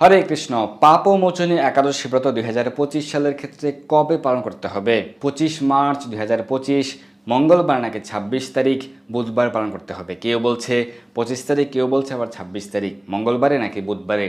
হরে কৃষ্ণ পাপমোচনী একাদশী ব্রত দুই পঁচিশ সালের ক্ষেত্রে কবে পালন করতে হবে? পঁচিশ মার্চ দুই হাজার পঁচিশ, মঙ্গলবার নাকি ছাব্বিশ তারিখ, বুধবার পালন করতে হবে। কেউ বলছে পঁচিশ তারিখ, কেউ বলছে আবার ছাব্বিশ তারিখ, মঙ্গলবারে নাকি বুধবারে?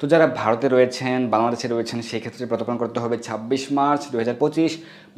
তো যারা ভারতে রয়েছেন, বাংলাদেশে রয়েছেন, সেক্ষেত্রে পালন করতে হবে ছাব্বিশ মার্চ দুই হাজার পঁচিশ,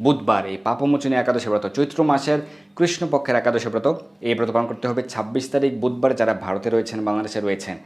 বুধবার। এই পাপমোচনী একাদশী ব্রত, চৈত্র মাসের কৃষ্ণপক্ষের একাদশী ব্রত, এই ব্রত পালন করতে হবে ছাব্বিশ তারিখ, বুধবার যারা ভারতে রয়েছেন, বাংলাদেশে রয়েছেন।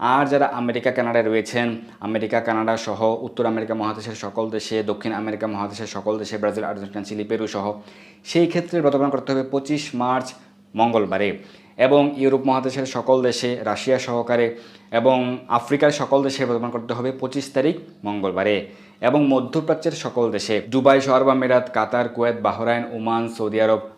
আর যারা আমেরিকা, কানাডায় রয়েছেন, আমেরিকা, কানাডা সহ উত্তর আমেরিকা মহাদেশের সকল দেশে, দক্ষিণ আমেরিকা মহাদেশের সকল দেশে, ব্রাজিল, আর্জেন্টিনা, চিলি, পেরু সহ, সেই ক্ষেত্রে ব্রতপালন করতে হবে পঁচিশ মার্চ, মঙ্গলবারে। এবং ইউরোপ মহাদেশের সকল দেশে, রাশিয়া সহকারে এবং আফ্রিকার সকল দেশে ব্রতপালন করতে হবে পঁচিশ তারিখ, মঙ্গলবারে। এবং মধ্যপ্রাচ্যের সকল দেশে, দুবাই সহ আরব আমিরাত, Qatar, Kuwait, Bahrain, Oman, Saudi Arab,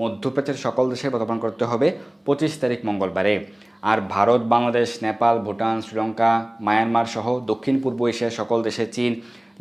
মধ্যপ্রাচ্যের সকল দেশে ব্রতপালন করতে হবে পঁচিশ তারিখ, মঙ্গলবারে। আর ভারত, বাংলাদেশ, নেপাল, ভুটান, শ্রীলঙ্কা, মায়ানমার সহ দক্ষিণ পূর্ব এশিয়ার সকল দেশে চীন,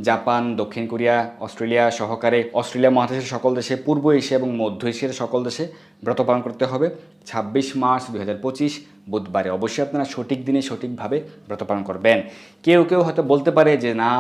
জাপান, দক্ষিণ কোরিয়া, অস্ট্রেলিয়া সহকারে অস্ট্রেলিয়া মহাদেশের সকল দেশে পূর্ব এশিয়া এবং মধ্য এশিয়ার সকল দেশে ব্রত পালন করতে হবে। ছাব্বিশ মার্চ দু হাজার পঁচিশ, বুধবারে। অবশ্যই আপনারা সঠিক দিনে সঠিকভাবে ব্রত পালন করবেন। কেউ কেউ হয়তো বলতে পারে যে, না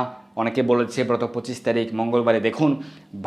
অনেকে বলেছে, ব্রত পঁচিশ তারিখ, মঙ্গলবারে। দেখুন,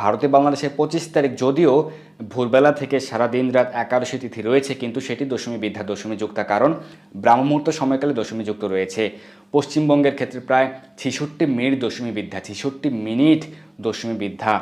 ভারতে বাংলাদেশের পঁচিশ তারিখ যদিও ভোরবেলা থেকে সারা দিন রাত একাদশী তিথি রয়েছে, কিন্তু সেটি দশমী বিদ্যা দশমী যুক্তা। কারণ ব্রাহ্মমুহূর্ত সময়কালে দশমী যুক্ত রয়েছে। পশ্চিমবঙ্গের ক্ষেত্রে প্রায় ছেষট্টি মিনিট দশমী বিদ্যা, ছেষট্টি মিনিট দশমী বিদ্যা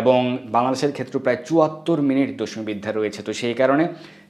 এবং বাংলাদেশের ক্ষেত্রে প্রায় চুয়াত্তর মিনিট দশমী বিদ্যা রয়েছে। তো সেই কারণে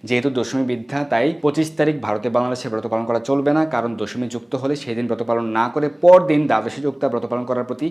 যেহেতু দশমী বিদ্যা, তাই পঁচিশ তারিখ ভারতে বাংলাদেশে ব্রত পালন করা চলবে না, কারণ দশমী যুক্ত হলে সেই দিন ব্রত পালন না করে পরদিন দ্বাদশী যুক্তা ব্রত পালন করার প্রতি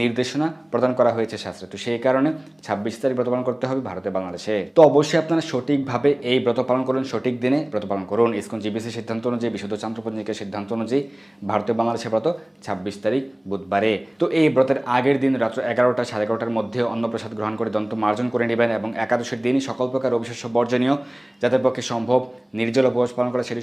নির্দেশনা প্রদান করা হয়েছে শাস্ত্রে। তো সেই কারণে ছাব্বিশ তারিখ ব্রত পালন করতে হবে ভারতে বাংলাদেশে। তো অবশ্যই আপনারা সঠিকভাবে এই ব্রত পালন করুন, সঠিক দিনে ব্রত পালন করুন। ইসকন জিবিসির সিদ্ধান্ত অনুযায়ী, বিশুদ্ধ চান্দ্রপঞ্জিকের সিদ্ধান্ত অনুযায়ী ভারতে বাংলাদেশে ব্রত ছাব্বিশ তারিখ বুধবারে। তো এই ব্রতের আগের দিন রাত্র এগারোটা, সাড়ে এগারোটার মধ্যে অন্নপ্রসাদ গ্রহণ করে দন্ত মার্জন করে নেবেন এবং একাদশের দিনই সকল প্রকার অবিশ্বাস্য বর্জনীয়, যাদের পক্ষে সম্ভব নির্জল উপবাস পালন করা সেটি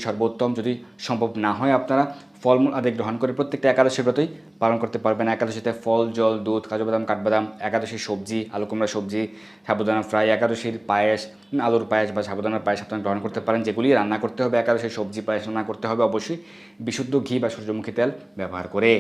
সর্বোত্তম। যদি সম্ভব না হয় আপনারা ফলমূল আদি গ্রহণ করে প্রত্যেকটা একাদশী ব্রতই পালন করতে পারবেন। একাদশীতে ফল, জল, দুধ, কাজু বাদাম কাঠবাদাম একাদশীর সবজি, আলু কুমড়া সবজি, সাবুদানা ফ্রাই, একাদশীর পায়েস আলুর পায়েস বা সাবুদানার পায়েস আপনারা গ্রহণ করতে পারেন, যেগুলি রান্না করতে হবে। একাদশীর সবজি, পায়েস রান্না করতে হবে। অবশ্যই বিশুদ্ধ ঘি বা সূর্যমুখী তেল ব্যবহার করে।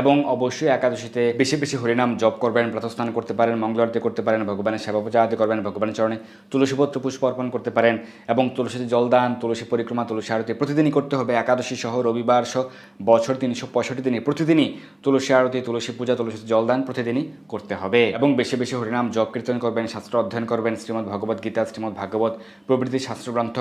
এবং অবশ্যই একাদশীতে বেশি বেশি হরিনাম জপ করবেন, প্রাতস্নান করতে পারেন মঙ্গলারতি করতে পারেন, ভগবানের সেবা পূজা আদি করবেন, ভগবানের চরণে তুলসীপত্র পুষ্প অর্পণ করতে পারেন এবং তুলসীতে জলদান, তুলসী পরিক্রমা, তুলসী আরতি প্রতিদিনই করতে হবে। একাদশী সহ, রবিবার সহ বছর তিনশো পঁয়ষট্টি দিনে, প্রতিদিনই তুলসী আরতি, তুলসী পূজা তুলসী জলদান প্রতিদিনই করতে হবে। এবং বেশি বেশি হরিনাম জপ, কীর্তন করবেন, শাস্ত্র অধ্যয়ন করবেন, শ্রীমদ্ ভগবত গীতা, শ্রীমদ্ ভাগবত প্রভৃতি শাস্ত্রগ্রন্থ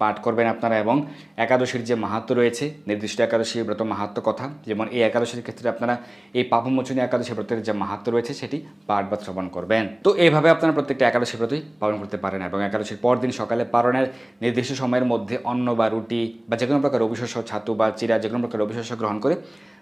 পাঠ করবেন আপনারা এবং একাদশীর যে মাহাত্ম রয়েছে, নির্দিষ্ট একাদশী ব্রত মাহাত্ম কথা, যেমন এই একাদশীর ক্ষেত্রে আপনারা এই পাপমোচনী একাদশী ব্রতের যে মাহাত্ম রয়েছে, সেটি পাঠ বা শ্রবণ করবেন। তো এইভাবে আপনারা প্রত্যেকটা একাদশী ব্রতই পালন করতে পারেন এবং একাদশীর পরদিন সকালে পালনের নির্দিষ্ট সময়ের মধ্যে অন্ন বা রুটি বা যে কোনো প্রকার অবিশস্য ছাতু বা চিরা যে কোনো প্রকার অবিশস্য গ্রহণ করে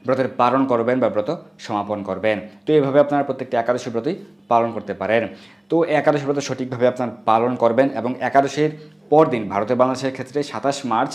ব্রতের পালন করবেন বা ব্রত সমাপন করবেন। তো এইভাবে আপনারা প্রত্যেকটি একাদশী ব্রতই পালন করতে পারেন। তো একাদশী ব্রত সঠিকভাবে আপনার পালন করবেন এবং একাদশীর পরদিন ভারতে বাংলাদেশের ক্ষেত্রে সাতাশ মার্চ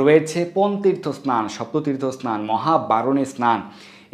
রয়েছে পনতীর্থ স্নান, সপ্ততীর্থ স্নান, মহাবারণী স্নান।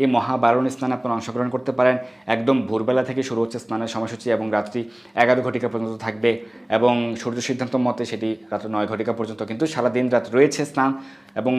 এই মহাবারণী স্নানে আপনারা অংশগ্রহণ করতে পারেন। একদম ভোরবেলা থেকে শুরু হচ্ছে স্নানের সময়সূচি এবং রাত্রি এগারো ঘটিকা পর্যন্ত থাকবে এবং সূর্য সিদ্ধান্ত মতে সেটি রাত্র নয় ঘটিকা পর্যন্ত। কিন্তু সারাদিন রাত রয়েছে স্নান এবং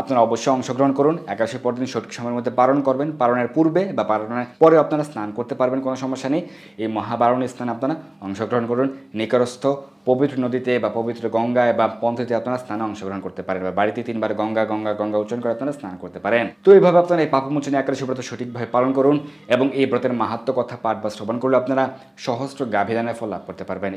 আপনারা অবশ্যই অংশগ্রহণ করুন একাদশী পর দিন সঠিক সময়ের মধ্যে পালন করবেন। পালনের পূর্বে বা পালনের পরে আপনারা স্নান করতে পারবেন, কোনো সমস্যা নেই। এই মহাবারণী স্নানে আপনারা অংশগ্রহণ করুন। নিকটস্থ পবিত্র নদীতে বা পবিত্র গঙ্গায় বা পন্থেতে আপনারা স্নানে অংশগ্রহণ করতে পারেন বা বাড়িতে তিনবার গঙ্গা গঙ্গা গঙ্গা উচ্চারণ করে আপনারা স্নান করতে পারেন। তো এইভাবে আপনারা এই পাপমোচনী একাদশী ব্রত সঠিকভাবে পালন করুন এবং এই ব্রতের মাহাত্ম কথা পাঠ বা শ্রবণ করলে আপনারা সহস্র গাভীদানের ফল লাভ করতে পারবেন।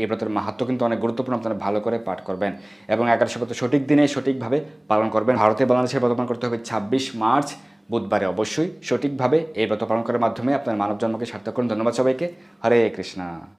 এই ব্রতের মাহাত্ম কিন্তু অনেক গুরুত্বপূর্ণ, আপনারা ভালো করে পাঠ করবেন এবং একাদশী ব্রত সঠিক দিনে সঠিকভাবে পালন করবেন। ভারতে বাংলাদেশের ব্রত পালন করতে হবে ছাব্বিশ মার্চ, বুধবারে অবশ্যই। সঠিকভাবে এই ব্রত পালন করার মাধ্যমে আপনার মানব জন্মকে সার্থক করুন। ধন্যবাদ সবাইকে। হরে কৃষ্ণা।